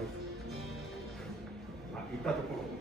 行ったところ。行。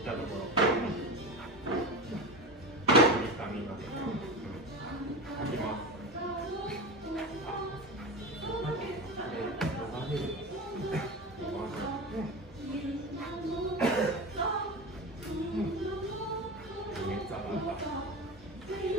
ったところ。三日みんなで。行きます。めっ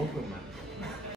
Welcome.